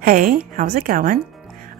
hey, how's it going?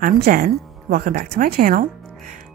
I'm Jen. Welcome back to my channel.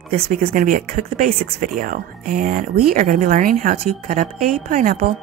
This week is going to be a Cook the Basics video, and we are going to be learning how to cut up a pineapple.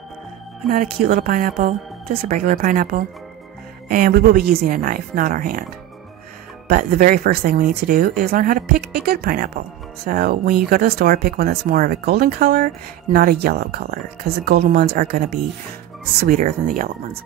Not a cute little pineapple, just a regular pineapple. And we will be using a knife, not our hand. But the very first thing we need to do is learn how to pick a good pineapple. So when you go to the store, pick one that's more of a golden color, not a yellow color, because the golden ones are going to be sweeter than the yellow ones.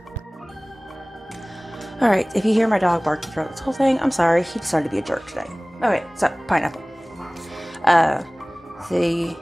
Alright, if you hear my dog barking throughout this whole thing, I'm sorry, he decided to be a jerk today. Okay, so pineapple. Uh, the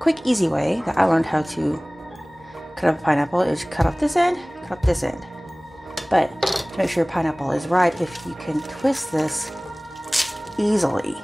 quick, easy way that I learned how to cut up a pineapple is cut off this end, cut off this end. But to make sure your pineapple is right, if you can twist this easily,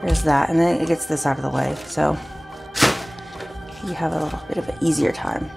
there's that, and then it gets this out of the way, so you have a little bit of an easier time.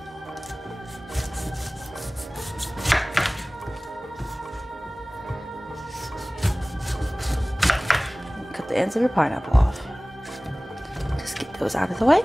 Cut the ends of your pineapple off. Just get those out of the way.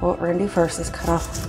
What we're gonna do first is cut off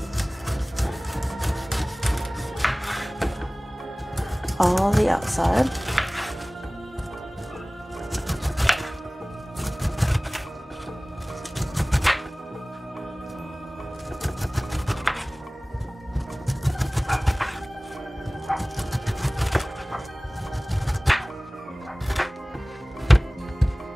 all the outside.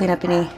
Clean up any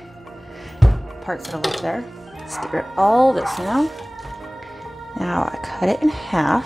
parts that are left there. Let's get rid of all this now. Now I cut it in half.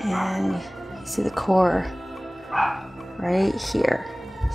And see the core right here.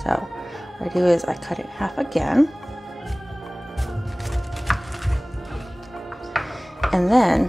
So what I do is I cut it in half again. And then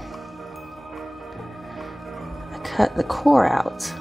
I cut the core out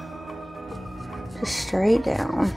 just straight down.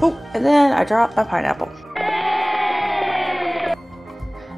Oh, and then I dropped my pineapple.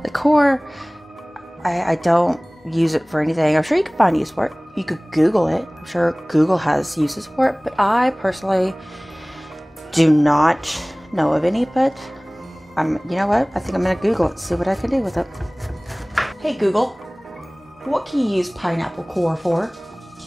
The core, I, I don't use it for anything. I'm sure you can find use for it. You could Google it. I'm sure Google has uses for it, but I personally do not know of any, but I'm, you know what? I think I'm gonna Google it, see what I can do with it. Hey Google, what can you use pineapple core for?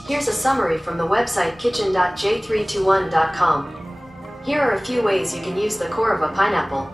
Here's a summary from the website kitchen.j321.com. Here are a few ways you can use the core of a pineapple.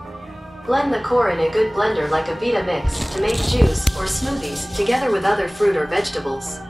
Blend the core in a good blender like a Vitamix to make juice or smoothies together with other fruit or vegetables.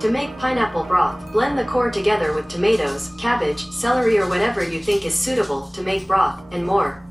To make pineapple broth, blend the core together with tomatoes, cabbage, celery or whatever you think is suitable to make broth, and more.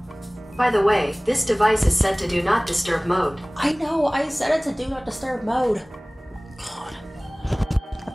By the way, this device is set to do not disturb mode. I know, I set it to do not disturb mode.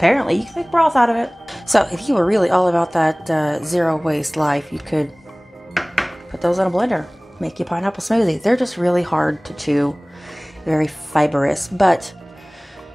Apparently, you can make broth out of it. So, if you were really all about that uh, zero waste life, you could put those in a blender, make your pineapple smoothie. They're just really hard to chew, very fibrous, but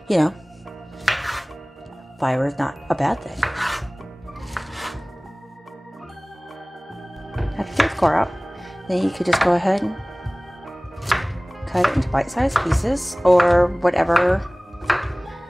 you know, fiber is not a bad thing. Have your core out. Then you could just go ahead and cut it into bite-sized pieces or whatever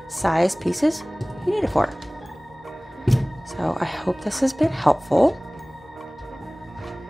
size pieces you need it for. So I hope this has been helpful.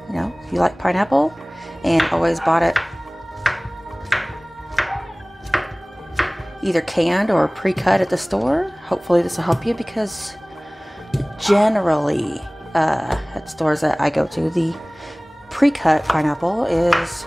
You know, if you like pineapple and always bought it either canned or pre-cut at the store, hopefully this will help you because generally uh, at stores that I go to, the pre-cut pineapple is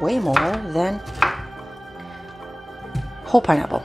way more than whole pineapple.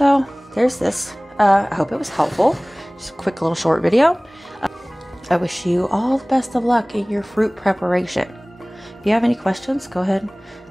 So there's this. Uh, I hope it was helpful. Just a quick little short video. Uh, I wish you all the best of luck in your fruit preparation. If you have any questions, go ahead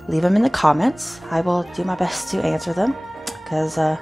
leave them in the comments. I will do my best to answer them because uh,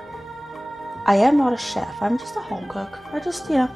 I am not a chef. I'm just a home cook. I just, you know,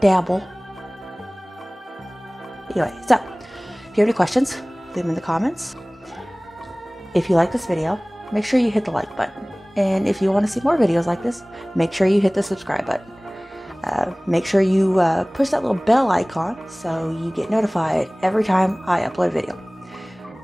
dabble. Anyway, so if you have any questions, leave them in the comments. If you like this video, make sure you hit the like button. And if you want to see more videos like this, make sure you hit the subscribe button. Uh, make sure you uh, push that little bell icon so you get notified every time I upload a video.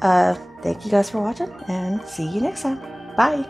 Uh, thank you guys for watching and see you next time. Bye.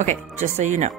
Okay, just so you know,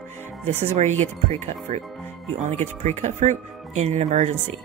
this is where you get the pre-cut fruit. You only get the pre-cut fruit in an emergency.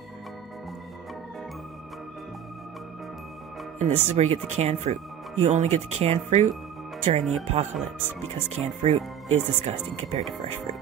And this is where you get the canned fruit. You only get the canned fruit during the apocalypse because canned fruit is disgusting compared to fresh fruit.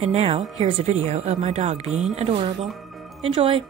And now, here's a video of my dog being adorable. Enjoy!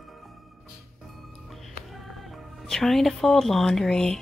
Trying to fold laundry,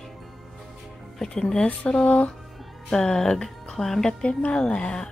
but then this little bug climbed up in my lap.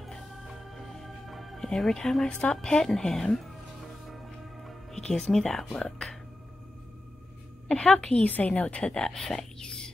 And every time I stop petting him, he gives me that look. And how can you say no to that face?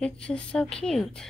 It's just so cute.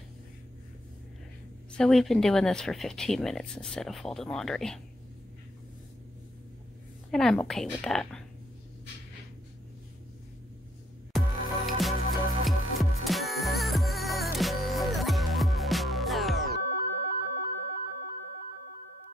So we've been doing this for 15 minutes instead of folding laundry. And I'm okay with that.